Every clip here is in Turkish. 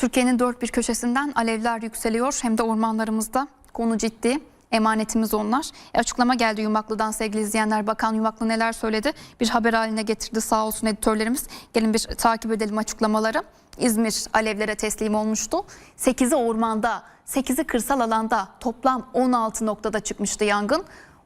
Türkiye'nin dört bir köşesinden alevler yükseliyor hem de ormanlarımızda. Konu ciddi. Emanetimiz onlar. E, açıklama geldi Yumaklı'dan sevgili izleyenler. Bakan Yumaklı neler söyledi? Bir haber haline getirdi sağ olsun editörlerimiz. Gelin bir takip edelim açıklamaları. İzmir alevlere teslim olmuştu. 8'i ormanda, 8'i kırsal alanda toplam 16 noktada çıkmıştı yangın.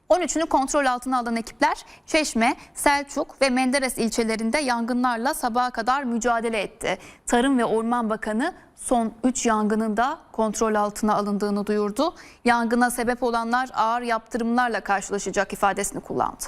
13'ünü kontrol altına alan ekipler Çeşme, Selçuk ve Menderes ilçelerinde yangınlarla sabaha kadar mücadele etti. Tarım ve Orman Bakanı son 3 yangının da kontrol altına alındığını duyurdu. Yangına sebep olanlar ağır yaptırımlarla karşılaşacak ifadesini kullandı.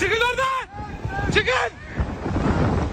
Çıkın oradan! Çıkın!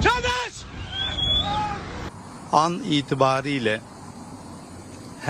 Çağdaş! an itibariyle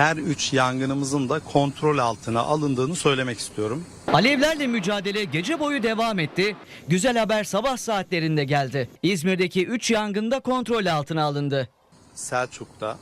her üç yangınımızın da kontrol altına alındığını söylemek istiyorum. Alevlerle mücadele gece boyu devam etti. Güzel haber sabah saatlerinde geldi. İzmir'deki 3 yangında kontrol altına alındı. Selçuk'ta,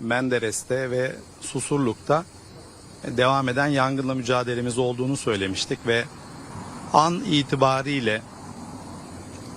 Menderes'te ve Susurluk'ta devam eden yangınla mücadelemiz olduğunu söylemiştik ve an itibariyle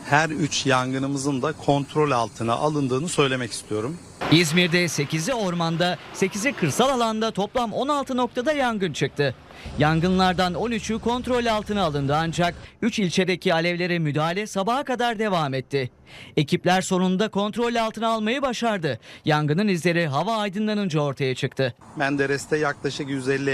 her üç yangınımızın da kontrol altına alındığını söylemek istiyorum. İzmir'de 8'i ormanda, 8'i kırsal alanda toplam 16 noktada yangın çıktı. Yangınlardan 13'ü kontrol altına alındı ancak 3 ilçedeki alevlere müdahale sabaha kadar devam etti. Ekipler sonunda kontrol altına almayı başardı. Yangının izleri hava aydınlanınca ortaya çıktı. Menderes'te yaklaşık 150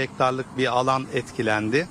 hektarlık bir alan etkilendi.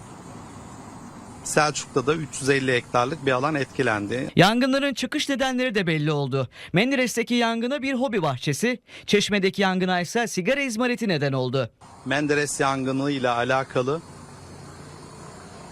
Selçuk'ta da 350 hektarlık bir alan etkilendi. Yangınların çıkış nedenleri de belli oldu. Menderes'teki yangına bir hobi bahçesi, Çeşme'deki yangına ise sigara izmariti neden oldu. Menderes yangını ile alakalı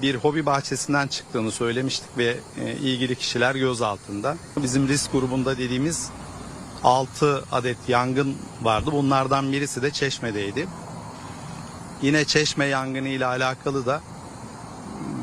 bir hobi bahçesinden çıktığını söylemiştik ve e, ilgili kişiler gözaltında. Bizim risk grubunda dediğimiz 6 adet yangın vardı. Bunlardan birisi de Çeşme'deydi. Yine Çeşme yangını ile alakalı da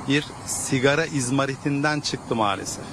bir sigara izmaritinden çıktı maalesef.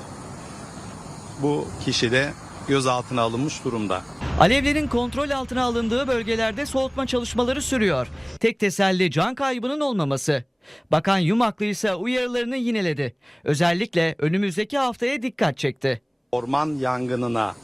Bu kişi de gözaltına alınmış durumda. Alevlerin kontrol altına alındığı bölgelerde soğutma çalışmaları sürüyor. Tek teselli can kaybının olmaması. Bakan Yumaklı ise uyarılarını yineledi. Özellikle önümüzdeki haftaya dikkat çekti. orman yangınına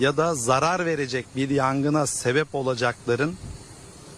ya da zarar verecek bir yangına sebep olacakların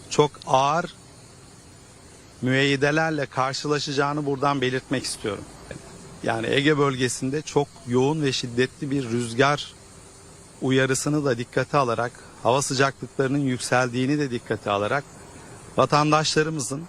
çok ağır müeyyidelerle karşılaşacağını buradan belirtmek istiyorum. Yani Ege bölgesinde çok yoğun ve şiddetli bir rüzgar uyarısını da dikkate alarak, hava sıcaklıklarının yükseldiğini de dikkate alarak vatandaşlarımızın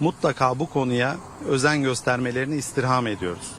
mutlaka bu konuya özen göstermelerini istirham ediyoruz.